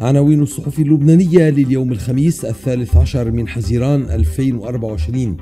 عناوين الصحف اللبنانية لليوم الخميس الثالث عشر من حزيران 2024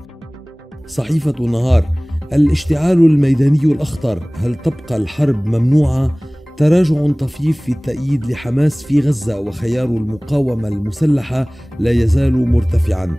صحيفة النهار. الاشتعال الميداني الأخطر. هل تبقى الحرب ممنوعة؟ تراجع طفيف في التأييد لحماس في غزة وخيار المقاومة المسلحة لا يزال مرتفعا.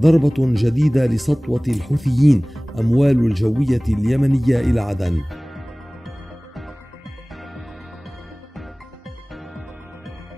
ضربة جديدة لسطوة الحوثيين. أموال الجوية اليمنية إلى عدن.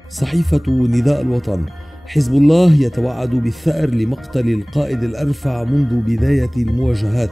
صحيفة نداء الوطن. حزب الله يتوعد بالثأر لمقتل القائد الأرفع منذ بداية المواجهات.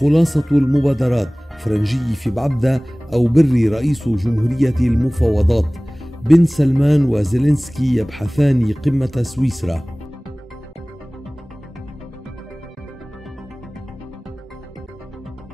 خلاصة المبادرات فرنجي في بعبدة أو بري رئيس جمهورية المفاوضات. بن سلمان وزيلينسكي يبحثان قمة سويسرا.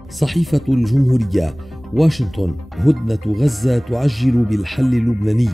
صحيفة الجمهورية واشنطن هدنة غزة تعجل بالحل اللبناني.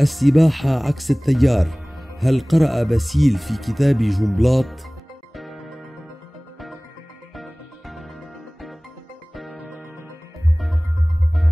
السباحة عكس التيار. هل قرأ باسيل في كتاب جنبلاط؟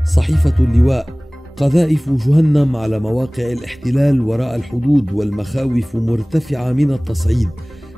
صحيفة اللواء. قذائف جهنم على مواقع الاحتلال وراء الحدود والمخاوف مرتفعة من التصعيد.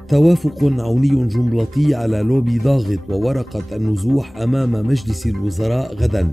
توافق عوني جنبلطي على لوبي ضاغط وورقة النزوح أمام مجلس الوزراء غدا.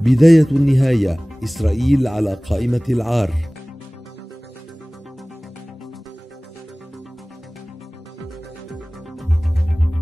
بداية النهاية إسرائيل على قائمة العار.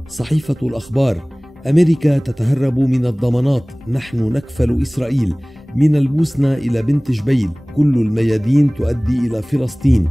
صحيفة الأخبار أمريكا تتهرب من الضمانات نحن نكفل إسرائيل. من البوسنة إلى بنت جبيل كل الميادين تؤدي إلى فلسطين.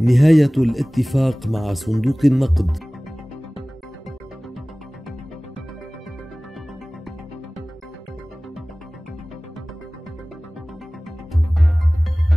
نهاية الاتفاق مع صندوق النقد.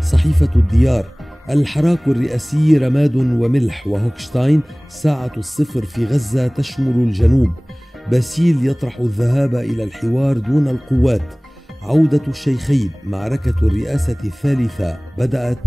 صحيفة الديار. الحراك الرئاسي رماد وملح وهوكشتاين ساعة الصفر في غزة تشمل الجنوب. باسيل يطرح الذهاب إلى الحوار دون القوات. عودة الشيخين معركة الرئاسة الثالثة بدأت.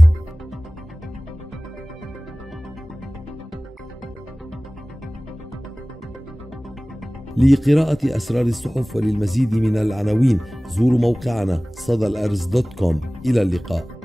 لقراءة أسرار الصحف وللمزيد من العناوين زوروا موقعنا صدى الأرز دوت كوم. إلى اللقاء.